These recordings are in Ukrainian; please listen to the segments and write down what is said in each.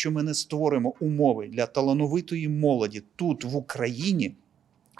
якщо ми не створимо умови для талановитої молоді тут в Україні.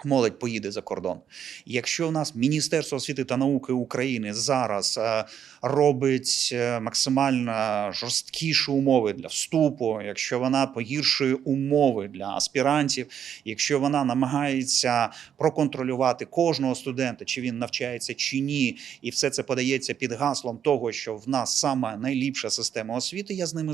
Молодь поїде за кордон. Якщо у нас Міністерство освіти та науки України зараз е, робить е, максимально жорсткіші умови для вступу, якщо вона погіршує умови для аспірантів, якщо вона намагається проконтролювати кожного студента, чи він навчається чи ні, і все це подається під гаслом того, що в нас сама найліпша система освіти, я з ними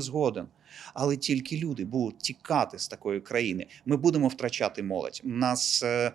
згоден. Але тільки люди будуть тікати з такої країни. Ми будемо втрачати молодь. У нас е,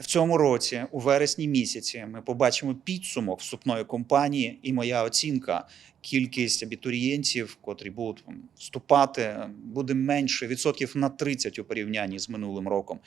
в цьому році, у вересні місяці, ми побачимо підсумок вступної кампанії, і моя оцінка. Кількість абітурієнтів, котрі будуть вступати, буде менше відсотків на 30 у порівнянні з минулим роком.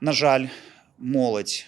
На жаль, молодь,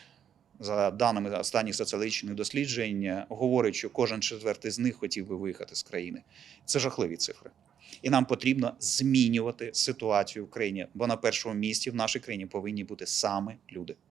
за даними останніх соціологічних досліджень, говорить, що кожен четвертий з них хотів би виїхати з країни. Це жахливі цифри. І нам потрібно змінювати ситуацію в країні, бо на першому місці в нашій країні повинні бути саме люди.